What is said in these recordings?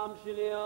في العمش الياب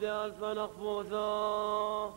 دي ألف نخفوثا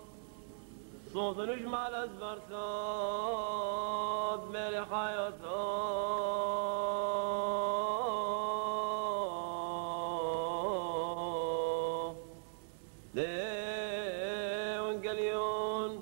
صوت نجم على أزبر ثاب مالي حياة وانقليون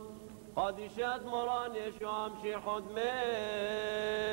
قادشات مراني شو أمشي حدمي.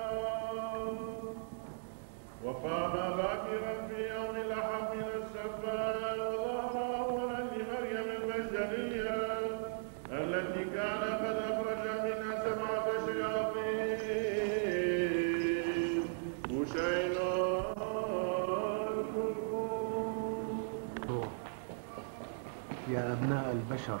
البشر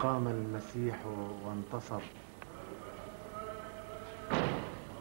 قام المسيح وانتصر.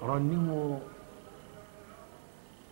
رنموا.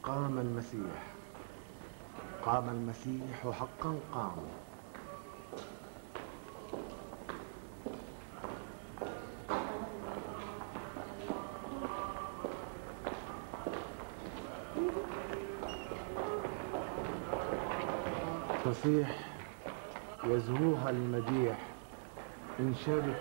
قام المسيح. قام المسيح حقا قام.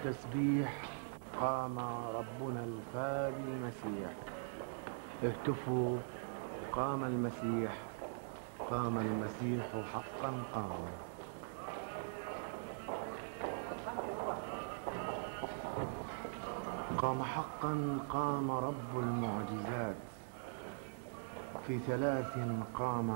التسبيح قام ربنا الفادي المسيح. اهتفوا قام المسيح. قام المسيح حقا قام. قام حقا قام رب المعجزات. في ثلاث قام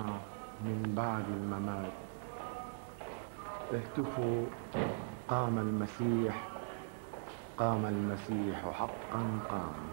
من بعد الممات. اهتفوا قام المسيح. قام المسيح حقا قام.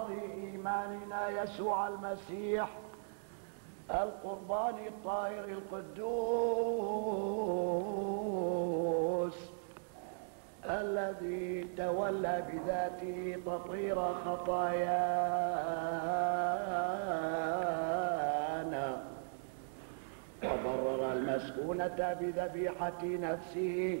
الجنة بذبيحة نفسه.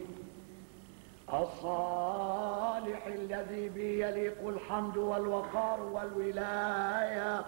الصالح الذي به يليق الحمد والوقار والولاية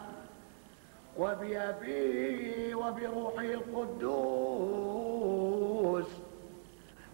وبأبيه وبروحه القدوس.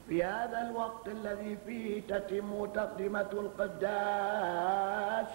في هذا الوقت الذي فيه تتم تقدمة القداس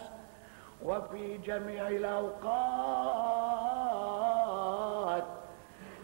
وفي جميع الأوقات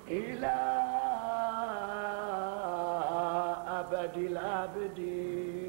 إلى abadi labadi.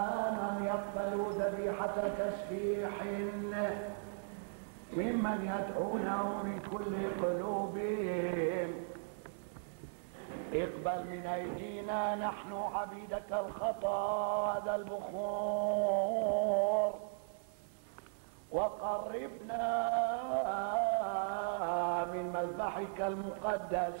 المقدس.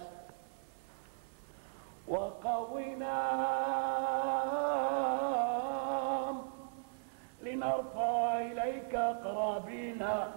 وقونا لنرفع إليك قرابينا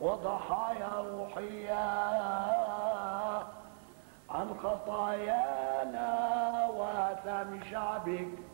وضحايا روحية عن خطايانا وآثام شعبك.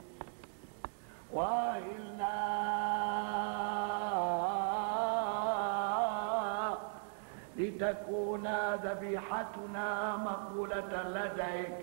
لتكون ذبيحتنا مقبولة لديك.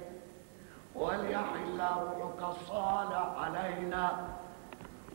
وليحل روحك الصالح علينا.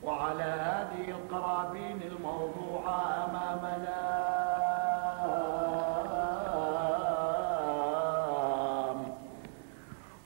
وعلى هذه القرابين الموضوعة أمامنا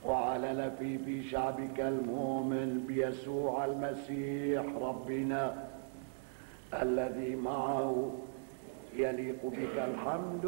وعلى لفيف شعبك المؤمن بيسوع المسيح ربنا الذي معه يليق بك الحمد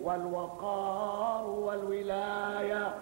والوقار والولاية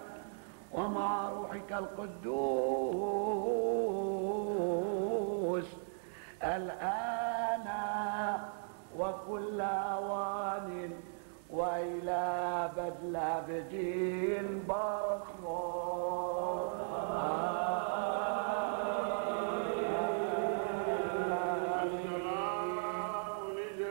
ومع روحك القدوس الآن وكل أوان وإلى بدل بدين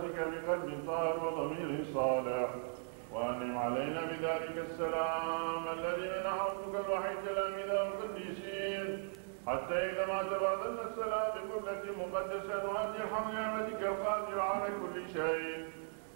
ذاتك بقلب طاهر وضمير صالح. وأنعم علينا بذلك السلام الذي منح ربك الوحيد تلاميذه القديسين حتى إذا ما تبادلنا السلام بقبلة مقدسة وأن يرحم نعمتك القادرة على كل شيء.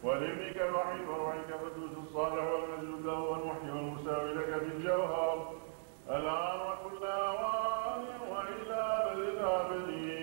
ولابنك الوحيد وروحك القدوس الصالح والمجد له والمحيي والمساوي لك بالجوهر. الآن وكل أوان وإلى أبد الآبدين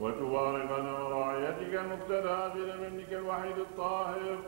وتباركنا ورعيتك المقتدى بمنك الوحيد الطاهر.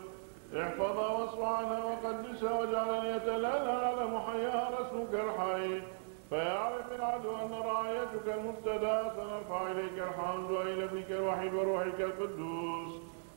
احفظها واصفعنا وقدسها واجعل ان يتلالى على محياها اسمك الحي. فيعرف العدو أن رعايتك المقتدى سنرفع إليك الحمد وإلى ابنك الوحيد وروحك القدوس.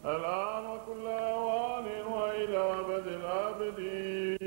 الآن وكل أوان وإلى أبد الآبدين.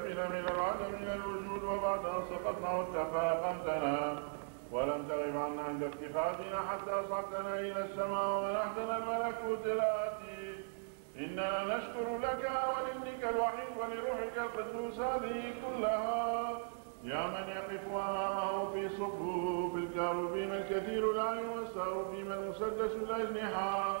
أوساده كلها. يا من يقف أمامه في صفوف الكاروبين الكثير العين والسهر في من مسدس الأجنحة.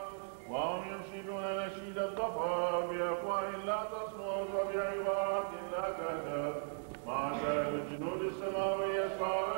وهم ينشدون نشيد الظفر بافواه لا تصنع وبعبارات لا تهدى مع سائر الجنود السماوية صار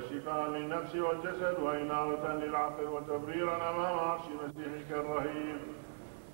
وشفاء للنفس والجسد وإنارة للعقل وتبريرا أمام عرش مسيحك الرهيب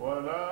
ولا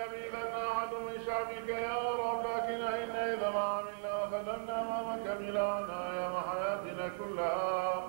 يميلن أحد من شعبك يا رب لكن إن إذا ما عملنا وخدمنا أمامك بلا عناية وحياتنا كلها.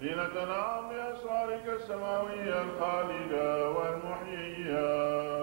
لنتنعم بأسرارك السماوية الخالدة والمحيية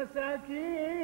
المساكين.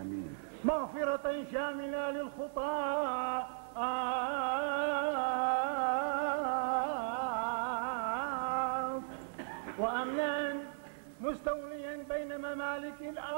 آمين. مغفرة شاملة للخطاة وأمنا مستوليا بين ممالك الأرض.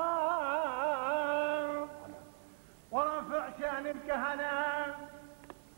ورفع شأن الكهنة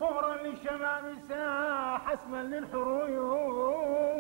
طهرا للشمامسة حسما للحروب.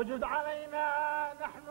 وجد علينا نحن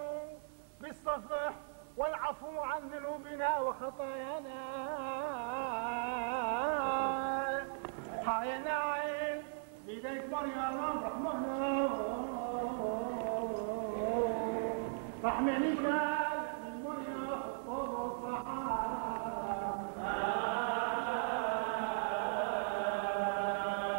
بالصفح والعفو عن ذنوبنا وخطايانا. حي نعيم بيدك يا رب رحمنا رحمنا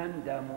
نندم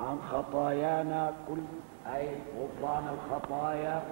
عن خطايانا كل أي غفران الخطايا.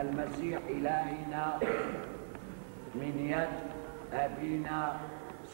المسيح إلهنا من يد أبينا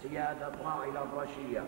سيادة راعي الرشية.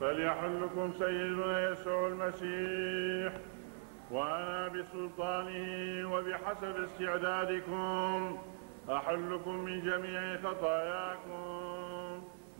فليحلكم سيدنا يسوع المسيح وأنا بسلطانه وبحسب استعدادكم أحلكم من جميع خطاياكم.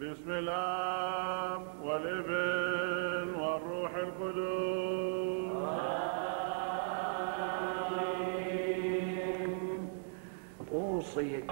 بسم الله والابن والروح القدوس. آمين. أوصيك